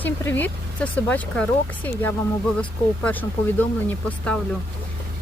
Всім привіт! Це собачка Роксі. Я вам обов'язково у першому повідомленні поставлю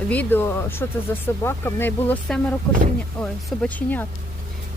відео, що це за собака. В неї було семеро кошеня... Ой, собаченят.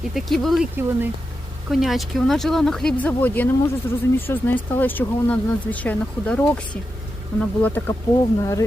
І такі великі вони конячки. Вона жила на хлібзаводі. Я не можу зрозуміти, що з нею сталося, чого вона надзвичайно худа. Роксі. Вона була така повна,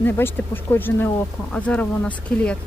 не бачите, пошкоджене око, а зараз вона скелет.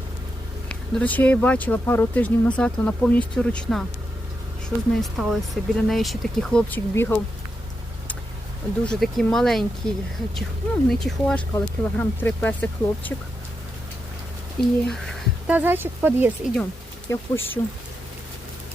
До речі, я її бачила пару тижнів назад, вона повністю ручна. Що з нею сталося? Біля неї ще такий хлопчик бігав. Дуже такий маленький, ну не чихуашка, але кілограм три песик хлопчик. І та зайчик під'їзд, ідемо, я впущу.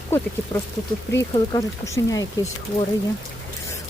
Котики просто тут приїхали, кажуть, кошеня якесь хворе є.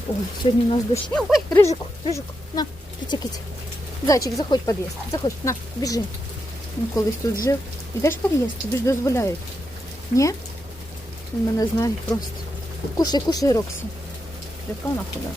Ой, сьогодні у нас дощ. Ой, рижику, рижику, на, кіті, кіті. Зайчик, заходь в під'їзд, заходь, на, біжи. Він колись тут жив. Йдеш в під'їзд, тобі ж дозволяють. Ні? Він мене знає просто. Кушай, кушай, Роксі. Яка вона хода?